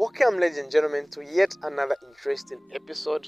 Welcome, ladies and gentlemen, to yet another interesting episode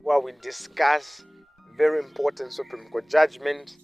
where we discuss very important Supreme Court judgment,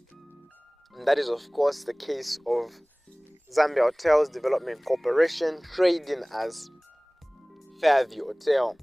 and that is, of course, the case of Zambia Hotels Development Corporation trading as Fairview Hotel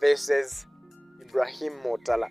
versus Ebrahim Motala.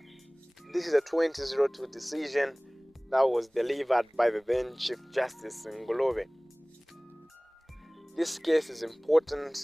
This is a 2002 decision that was delivered by the then Chief Justice Ngulube. This case is important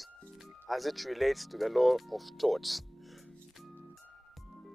as it relates to the law of torts.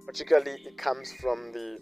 Particularly, it comes from the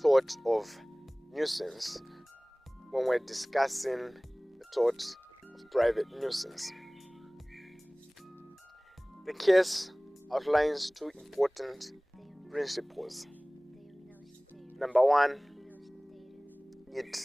tort of nuisance when we're discussing the tort of private nuisance. The case outlines two important principles. Number one, it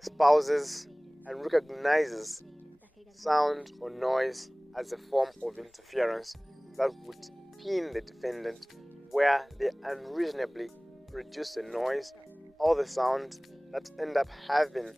espouses and recognizes sound or noise as a form of interference that would pin the defendant where they unreasonably produce a noise or the sound that end up having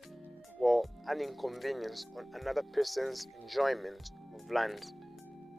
well an inconvenience on another person's enjoyment of land.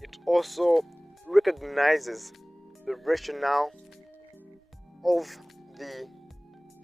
It also recognizes the rationale of the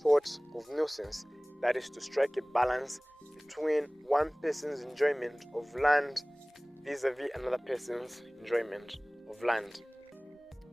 tort of nuisance, that is to strike a balance between one person's enjoyment of land vis-a-vis another person's enjoyment of land.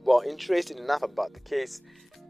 Well, interesting enough about the case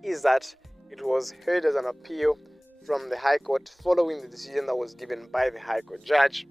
is that it was heard as an appeal from the High Court following the decision that was given by the High Court judge,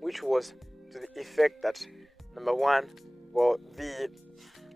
which was to the effect that number one, well, the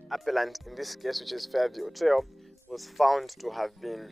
appellant in this case, which is Fairview Hotel, was found to have been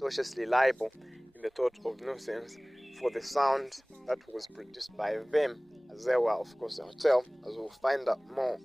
tortiously liable in the tort of nuisance for the sound that was produced by them, as they were, of course, the hotel, as we'll find out more.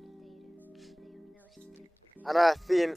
Another thing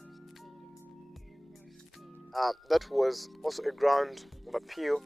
uh, that was also a ground of appeal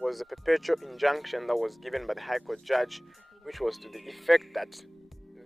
was the perpetual injunction that was given by the High Court judge, which was to the effect that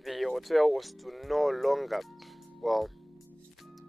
the hotel was to no longer, well,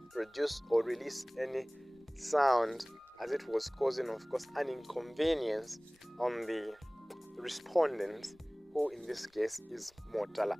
produce or release any sound as it was causing, of course, an inconvenience on the respondent, who in this case is Motala.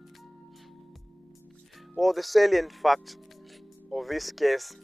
Well, the salient fact of this case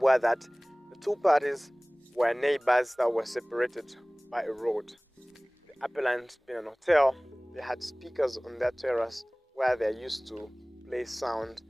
were that the two parties were neighbors that were separated by a road. The appellant being an hotel, they had speakers on their terrace where they used to play sound,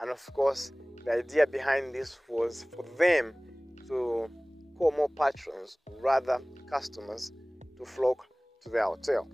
and of course, the idea behind this was for them to call more patrons, rather customers, to flock to their hotel.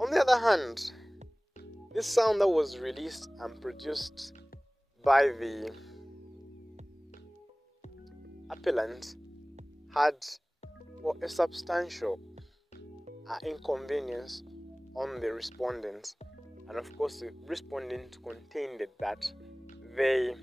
On the other hand, this sound that was released and produced by the appellant had well, a substantial uh, inconvenience on the respondent, and of course, the respondent contended that they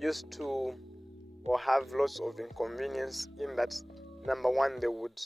used to or have lots of inconvenience in that number one they would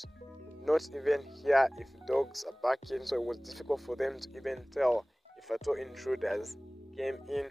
not even hear if dogs are barking so it was difficult for them to even tell if at all intruders came in.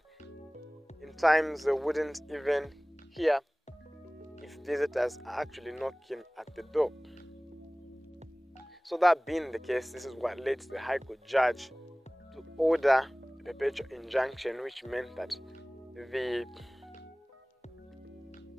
In times they wouldn't even hear if visitors are actually knocking at the door. So that being the case this is what led the high court judge to order a perpetual injunction which meant that the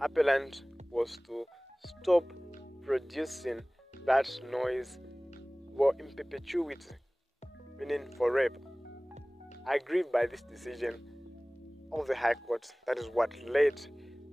appellant was to stop producing that noise well in perpetuity, meaning forever. I agree by this decision of the High Court. That is what led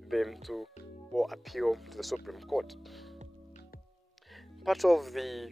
them to appeal to the Supreme Court. Part of the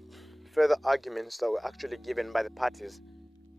further arguments that were actually given by the parties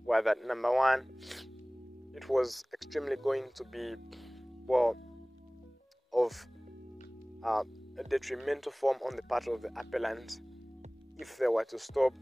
were that number one, it was extremely going to be well of uh, a detrimental form on the part of the appellant if they were to stop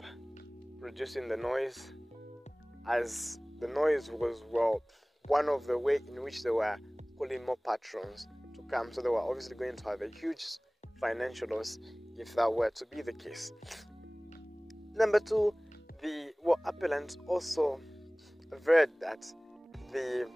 producing the noise, as the noise was well one of the way in which they were calling more patrons to come. So they were obviously going to have a huge financial loss if that were to be the case. Number two, the well, appellant also averred that the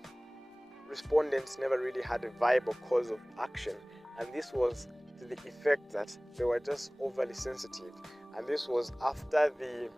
respondents never really had a viable cause of action, and this was to the effect that they were just overly sensitive. And this was after the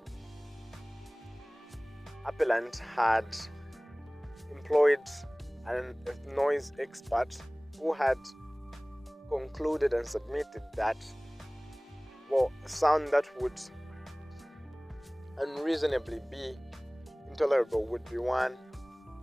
appellant had employed an, a noise expert who had concluded and submitted that well a sound that would unreasonably be intolerable would be one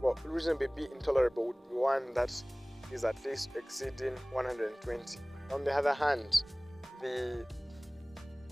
well reasonably be intolerable would be one that is at least exceeding 120 on the other hand the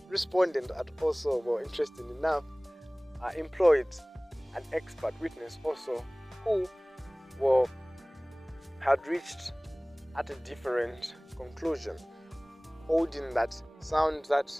respondent had also well interesting enough uh, employed an expert witness also who well had reached at a different conclusion holding that sound that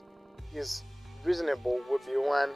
is reasonable would be one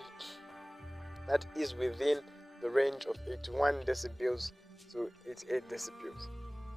that is within the range of 81 decibels to 88 decibels.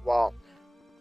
Wow.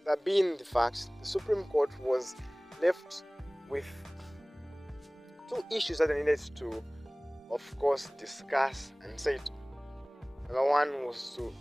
That being the fact, the Supreme Court was left with two issues that they needed to, of course, discuss and say. Number one was to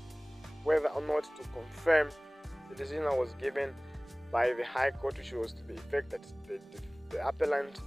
whether or not to confirm the decision that was given by the High Court, which was to the effect that the, the, the appellant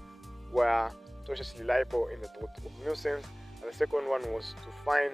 were tortiously liable in the tort of nuisance, and the second one was to find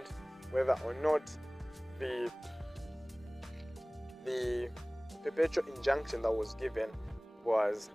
whether or not the the perpetual injunction that was given was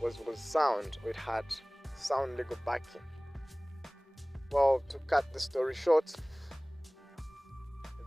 was was sound or it had sound legal backing. Well, to cut the story short,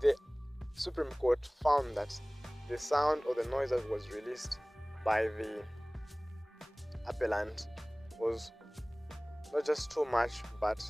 the Supreme Court found that the sound or the noise that was released by the appellant was not just too much but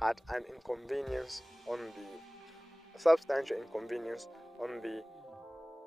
had an inconvenience on the substantial inconvenience on the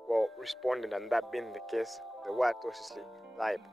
well respondent and that being the case they were tortiously liable.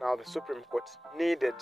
Now the supreme court needed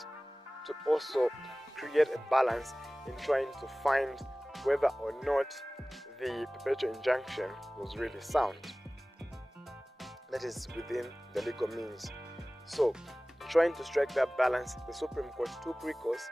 to also create a balance in trying to find whether or not the perpetual injunction was really sound. That is within the legal means. So trying to strike that balance the supreme court took recourse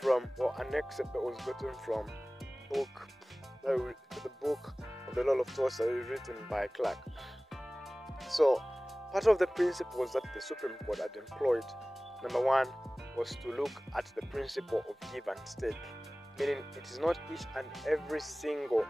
from or an excerpt that was gotten from book uh, the book of the law of torts that is written by Clark. So part of the principles that the Supreme Court had employed, number one, was to look at the principle of give and take, meaning it is not each and every single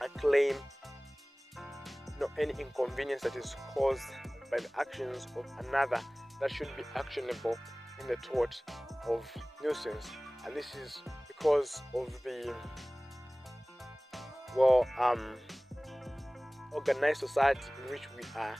a claim, no any inconvenience that is caused by the actions of another that should be actionable in the tort of nuisance, and this is because of the well um, organized society in which we are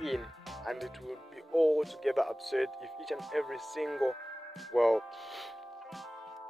in, and it would be altogether absurd if each and every single well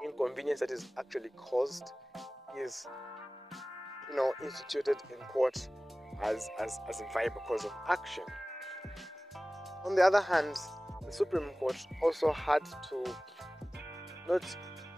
inconvenience that is actually caused is you know instituted in court as as, as a viable cause of action. On the other hand, the Supreme Court also had to not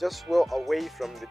just well away from the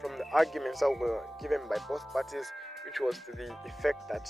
from the arguments that were given by both parties, which was to the effect that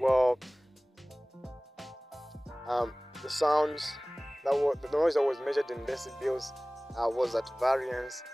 well um, the sounds that were the noise that was measured in decibels uh, was at variance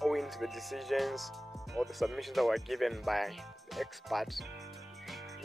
owing to the decisions or the submissions that were given by the expert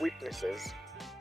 witnesses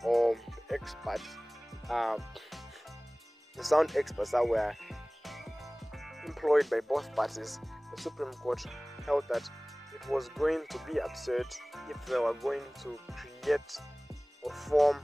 or the experts uh, the sound experts that were employed by both parties, the Supreme Court held that it was going to be absurd if they were going to create or form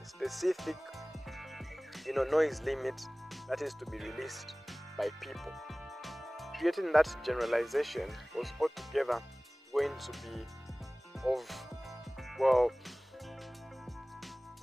a specific you know noise limit that is to be released by people. Creating that generalization was altogether going to be of well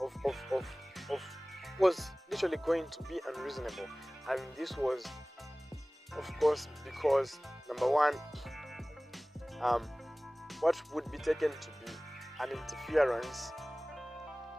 of of of, of was literally going to be unreasonable. And this was, of course, because number one, um, what would be taken to be an interference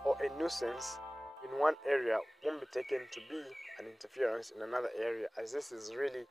or a nuisance in one area won't be taken to be an interference in another area, as this is really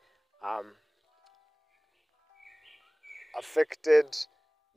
um, affected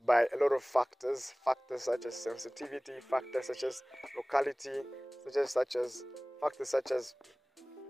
by a lot of factors, factors such as sensitivity, factors such as locality, such as such as factors such as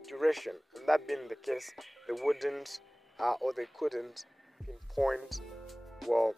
duration. And that being the case, they wouldn't uh, or they couldn't pinpoint well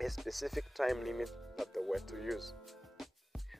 a specific time limit that they were to use.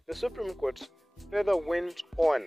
The Supreme Court further went on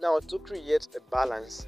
now to create a balance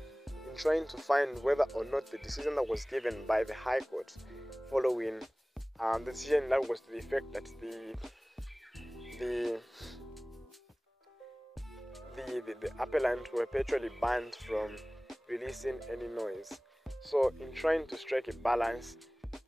in trying to find whether or not the decision that was given by the High Court following um, the decision that was to the effect that the the the, the, the appellant were perpetually banned from releasing any noise. So, in trying to strike a balance,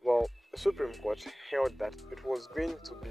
well, the Supreme Court held that it was going to be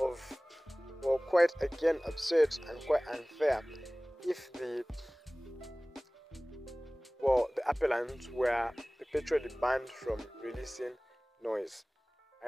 of, well, quite again absurd and quite unfair if the, well, the appellants were perpetually banned from releasing noise.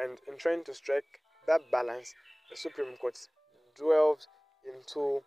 And in trying to strike that balance, the Supreme Court dwelled into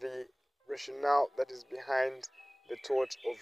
the rationale that is behind the tort of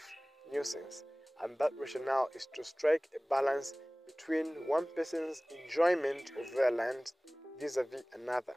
nuisance. And that rationale is to strike a balance between one person's enjoyment of their land vis a vis another.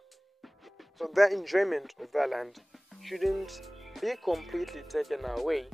So, their enjoyment of their land shouldn't be completely taken away,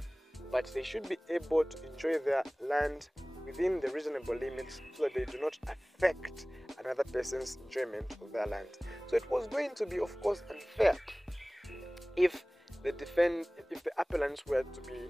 but they should be able to enjoy their land within the reasonable limits so that they do not affect another person's enjoyment of their land. So, it was going to be, of course, unfair if the defend if the appellants were to be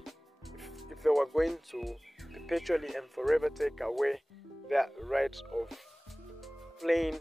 if, if they were going to perpetually and forever take away their right of playing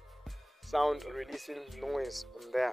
sound releasing noise on their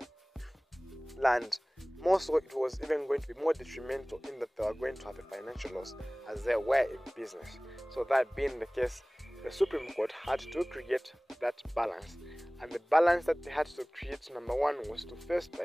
land. More so, it was even going to be more detrimental in that they were going to have a financial loss as they were in business. So, that being the case, the Supreme Court had to create that balance. And the balance that they had to create, number one, was to first uh,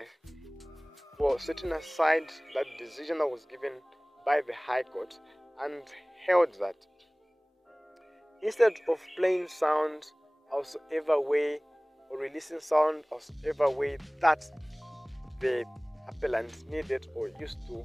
well, setting aside that decision that was given by the High Court and held that instead of playing sound howsoever way or releasing sound howsoever way that the appellant needed or used to,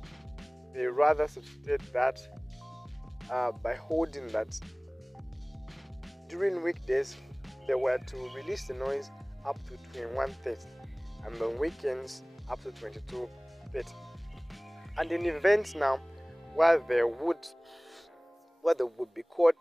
they rather substituted that uh, by holding that during weekdays they were to release the noise up to 21.30 and on weekends up to 22 bit. And in events now where they would where they would be caught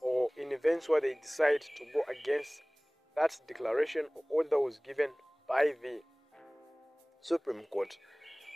or in events where they decide to go against that declaration or order was given by the Supreme Court,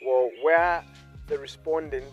well, where the respondent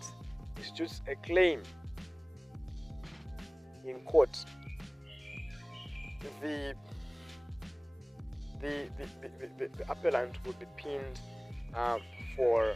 is just a claim in court, the the, the, the, the, appellant would be pinned um, for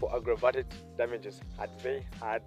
for aggravated damages had they had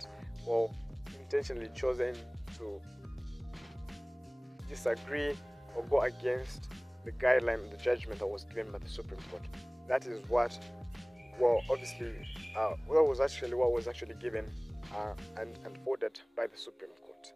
or intentionally chosen to disagree or go against the guideline, the judgment that was given by the Supreme Court. That is what, well, obviously, uh, that was actually what was actually given uh, and, and ordered by the Supreme Court.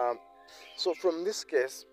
Um, so, from this case,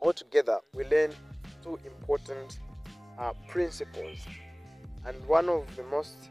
altogether, we learn two important uh, principles. And one of the most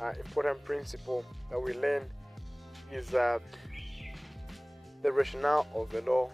uh, important principle that we learn is uh, the rationale of the law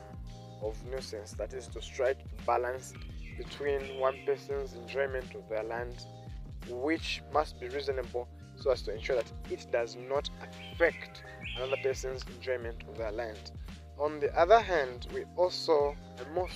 of nuisance, that is to strike balance between one person's enjoyment of their land, which must be reasonable so as to ensure that it does not affect another person's enjoyment of their land. On the other hand, we also and more